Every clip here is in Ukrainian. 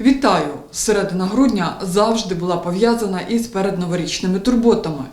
Вітаю! Середина грудня завжди була пов'язана із передноворічними турботами.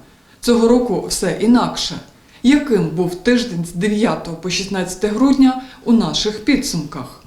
Цього року все інакше. Яким був тиждень з 9 по 16 грудня у наших підсумках?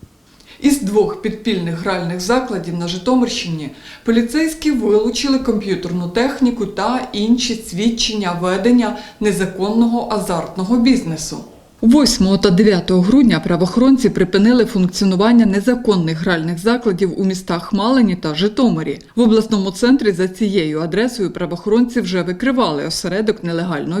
Із двох підпільних гральних закладів на Житомирщині поліцейські вилучили комп'ютерну техніку та інші свідчення ведення незаконного азартного бізнесу. 8 та 9 грудня правоохоронці припинили функціонування незаконних гральних закладів у містах Малині та Житомирі. В обласному центрі за цією адресою правоохоронці вже викривали осередок нелегального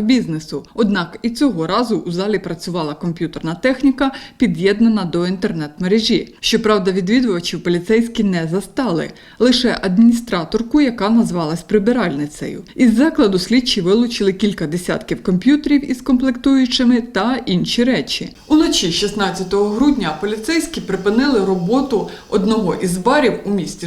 бізнесу. Однак і цього разу у залі працювала комп'ютерна техніка, під'єднана до інтернет-мережі. Щоправда, відвідувачів поліцейські не застали, лише адміністраторку, яка назвалась прибиральницею. Із закладу слідчі вилучили кілька десятків комп'ютерів із комплектуючими та інші речі. Уночі 16 грудня поліцейські припинили роботу одного із барів у місті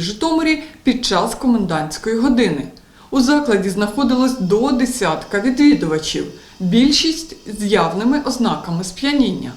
Житомирі під час комендантської години. У закладі знаходилось до десятка відвідувачів, більшість з явними ознаками сп'яніння.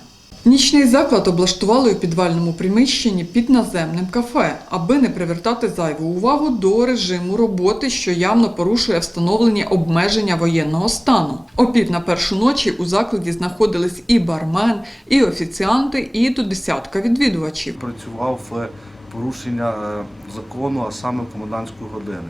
Нічний заклад облаштували у підвальному приміщенні під наземним кафе, аби не привертати зайву увагу до режиму роботи, що явно порушує встановлені обмеження воєнного стану. Опів на першу ночі у закладі знаходились і бармен, і офіціанти, і до десятка відвідувачів. працював порушення е, закону, а саме комендантської години.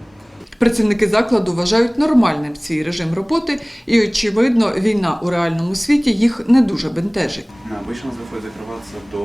Працівники закладу вважають нормальним свій режим роботи, і очевидно, війна у реальному світі їх не дуже бентежить. Обычно у нас выходит закрываться до,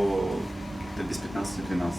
до без 15-12.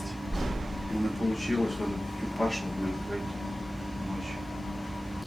Ну, не вийшло, що пашу не вийти ночі.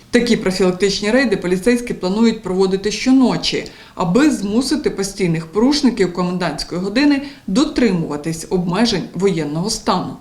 Такі профілактичні рейди поліцейські планують проводити щоночі, аби змусити постійних порушників комендантської години дотримуватись обмежень воєнного стану.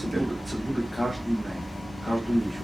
Це буде, це буде кожен день, кожну ніч.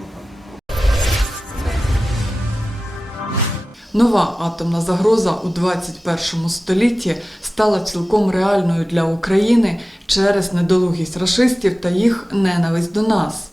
Нова атомна загроза у 21 столітті стала цілком реальною для України через недолугість рашистів та їх ненависть до нас.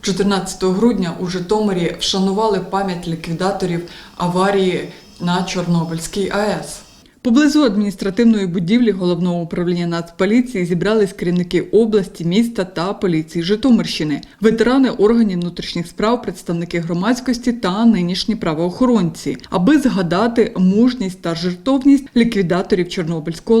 14 грудня у Житомирі вшанували пам'ять ліквідаторів аварії на Чорнобильській АЕС. Поблизу адміністративної будівлі головного управління Нацполіції зібрались керівники області, міста та поліції Житомирщини, ветерани органів внутрішніх справ, представники громадськості та нинішні правоохоронці, аби згадати мужність та жертовність ліквідаторів Чорнобильського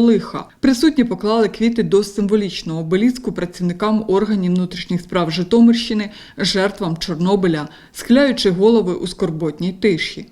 лиха. Присутні поклали квіти до символічного обеліску працівникам органів внутрішніх справ Житомирщини, жертвам Чорнобиля, схиляючи голови у скорботній тиші.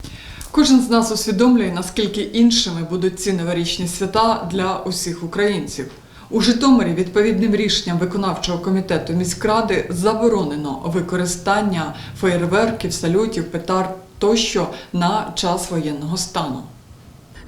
Кожен з нас усвідомлює, наскільки іншими будуть ці новорічні свята для усіх українців. У Житомирі відповідним рішенням виконавчого комітету міськради заборонено використання феєрверків, салютів, петард тощо на час воєнного стану.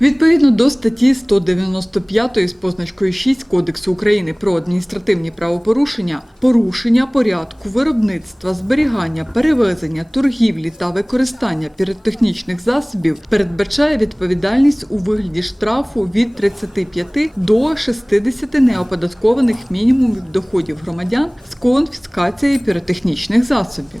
Відповідно до статті 195 з позначкою 6 Кодексу України про адміністративні правопорушення, порушення порядку виробництва, зберігання, перевезення, торгівлі та використання піротехнічних засобів передбачає відповідальність у вигляді штрафу від 35 до 60 неоподаткованих мінімумів доходів громадян з конфіскацією піротехнічних засобів.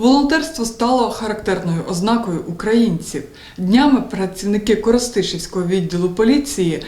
Волонтерство стало характерною ознакою українців. Днями працівники Коростишівського відділу поліції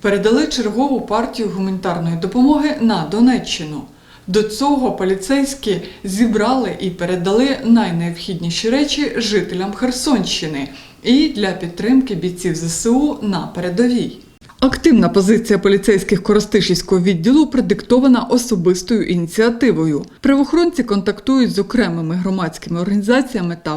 передали чергову партію гуманітарної допомоги на Донеччину. До цього поліцейські зібрали і передали найнеобхідніші речі жителям Херсонщини і для підтримки бійців ЗСУ на передовій. Активна позиція поліцейських Коростишівського відділу продиктована особистою ініціативою. Правоохоронці контактують з окремими громадськими організаціями та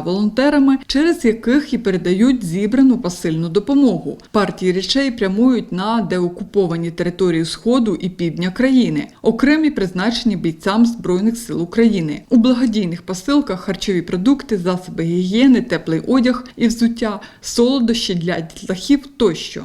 волонтерами, через яких і передають зібрану посильну допомогу. Партії речей прямують на деокуповані території Сходу і півдня країни, окремі призначені бійцям Збройних сил України. У благодійних посилках харчові продукти, засоби гігієни, теплий одяг і взуття, солодощі для дітлахів тощо.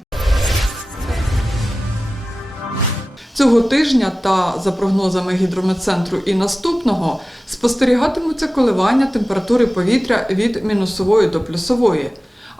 Цього тижня та за прогнозами гідрометцентру і наступного спостерігатимуться коливання температури повітря від мінусової до плюсової.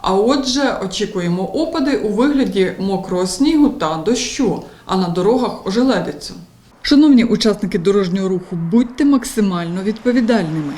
А отже, очікуємо опади у вигляді мокрого снігу та дощу, а на дорогах ожеледицю. Шановні учасники дорожнього руху, будьте максимально відповідальними.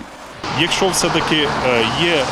Якщо все-таки е, є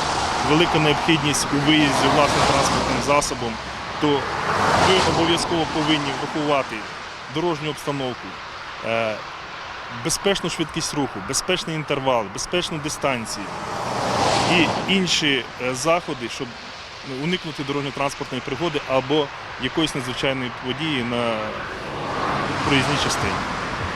велика необхідність у виїзді власним транспортним засобом, то ви обов'язково повинні врахувати дорожню обстановку, е, безпечну швидкість руху, безпечний інтервал, безпечну дистанцію і інші е, заходи, щоб уникнути дорожньо-транспортної пригоди або якоїсь надзвичайної події на проїзній частині.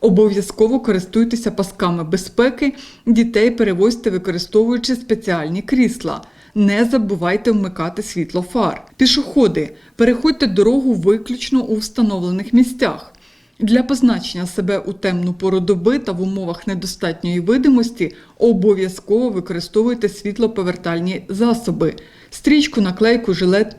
Обов'язково користуйтеся пасками безпеки, дітей перевозьте, використовуючи спеціальні крісла. Не забувайте вмикати світло фар. Пішоходи, переходьте дорогу виключно у встановлених місцях. Для позначення себе у темну пору доби та в умовах недостатньої видимості обов'язково використовуйте світлоповертальні засоби, стрічку, наклейку, жилет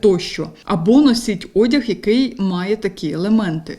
тощо, або носіть одяг, який має такі елементи.